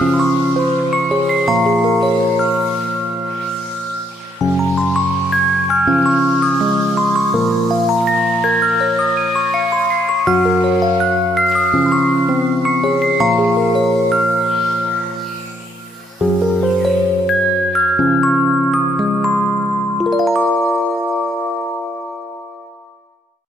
Música